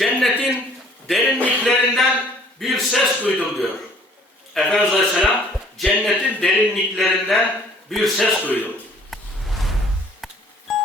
cennetin derinliklerinden bir ses duydum diyor. Efendimiz Aleyhisselam cennetin derinliklerinden bir ses duydum.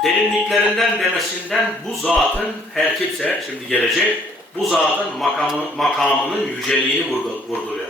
Derinliklerinden demesinden bu zatın her kimse şimdi gelecek bu zatın makamı, makamının yüceliğini vurgu- vurguluyor.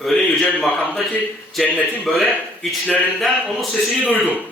Öyle yüce bir makamda ki cennetin böyle içlerinden onun sesini duydum.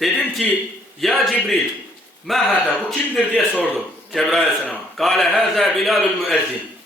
Dedim ki ya Cibril ma hada bu kimdir diye sordum Cebrail Aleyhisselam'a. Kale haza Bilalül müezzin.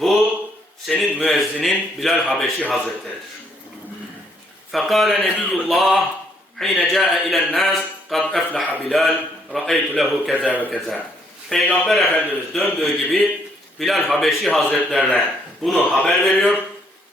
Bu senin müezzinin Bilal Habeşi Hazretleridir. Fekale Nebiyullah hine ca'e ilen nas kad eflaha Bilal ra'eytu lehu keza ve keza. Peygamber Efendimiz döndüğü gibi Bilal Habeşi Hazretlerine bunu haber veriyor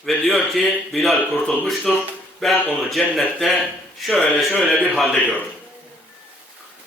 ve diyor ki Bilal kurtulmuştur. Ben onu cennette şöyle şöyle bir halde gördüm.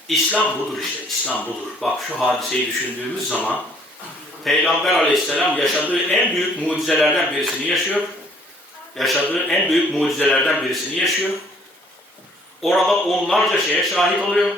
İslam budur işte, İslam budur. Bak şu hadiseyi düşündüğümüz zaman Peygamber aleyhisselam yaşadığı en büyük mucizelerden birisini yaşıyor. Yaşadığı en büyük mucizelerden birisini yaşıyor. Orada onlarca şeye şahit oluyor.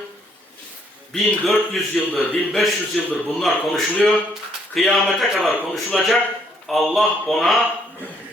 1400 yıldır, 1500 yıldır bunlar konuşuluyor. Kıyamete kadar konuşulacak. Allah ona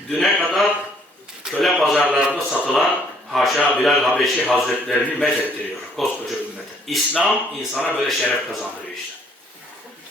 düne kadar köle pazarlarında satılan haşa Bilal Habeşi Hazretlerini methettiriyor. Koskoca ümmete. İslam insana böyle şeref kazandırıyor işte.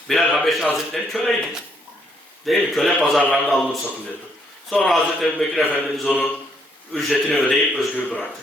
Bilal Habeşi Hazretleri köleydi. Değil mi? Köle pazarlarında alınıp satılıyordu. Sonra Hazreti Ebu Bekir Efendimiz onun ücretini ödeyip özgür bıraktı.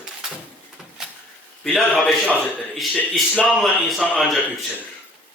Bilal Habeşi Hazretleri. işte İslam'la insan ancak yükselir.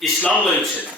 İslam'la yükselir.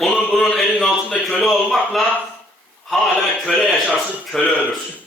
Onun bunun elinin altında köle olmakla hala köle yaşarsın, köle ölürsün.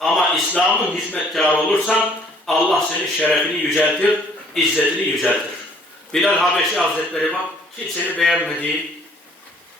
Ama İslam'ın hizmetkarı olursan Allah senin şerefini yüceltir, izzetini yüceltir. Bilal Habeşi Hazretleri bak kimsenin beğenmediği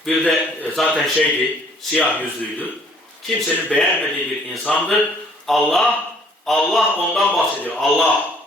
bir de e, zaten şeydi, siyah yüzlüydü. Kimsenin beğenmediği bir insandı. Allah, Allah ondan bahsediyor. Allah.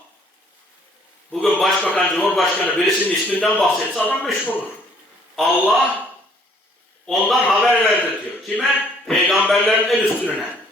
Bugün Başbakan, Cumhurbaşkanı birisinin isminden bahsetse adam meşhur olur. Allah ondan haber verdi diyor. Kime? Peygamberlerin en üstününe.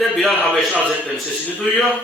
Cennette Bilal Habeşi Hazretleri'nin sesini duyuyor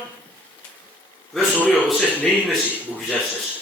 ve soruyor bu ses neyin nesi bu güzel ses?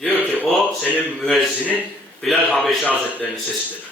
Diyor ki o senin müezzinin Bilal Habeşi Hazretleri'nin sesidir.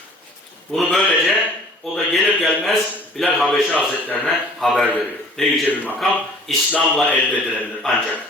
Bunu böylece o da gelir gelmez Bilal Habeşi Hazretlerine haber veriyor. Ne yüce bir makam İslam'la elde edilebilir ancak.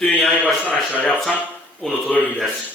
Dünyayı baştan aşağı yapsan unutulur gidersin.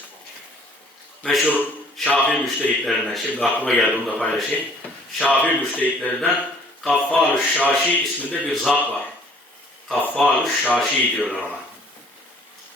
Meşhur Şafii müştehitlerinden, şimdi aklıma geldi onu da paylaşayım. Şafii müştehitlerinden Kaffar-ı Şaşi isminde bir zat var. Kaffar-ı Şaşi diyorlar ona.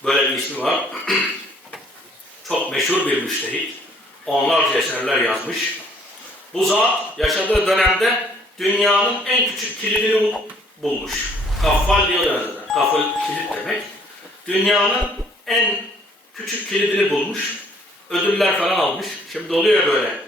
Böyle bir ismi var. Çok meşhur bir müştehit. Onlarca eserler yazmış. Bu zat yaşadığı dönemde dünyanın en küçük kilidini bul- bulmuş. Kaffal diyorlar zaten. Kafal kilit demek. Dünyanın en küçük kilidini bulmuş. Ödüller falan almış. Şimdi oluyor böyle.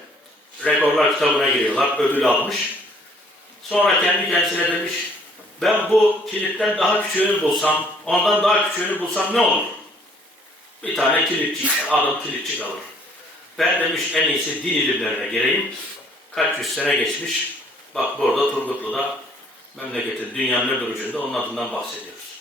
Rekorlar kitabına giriyorlar. Ödül almış. Sonra kendi kendisine demiş, ben bu kilitten daha küçüğünü bulsam, ondan daha küçüğünü bulsam ne olur? Bir tane kilitçi, adam kilitçi kalır. Ben demiş en iyisi din ilimlerine gireyim. Kaç yüz sene geçmiş. Bak burada Turgutlu'da memleketin dünyanın öbür ucunda onun adından bahsediyoruz.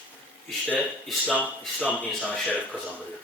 İşte İslam, İslam insana şeref kazandırıyor.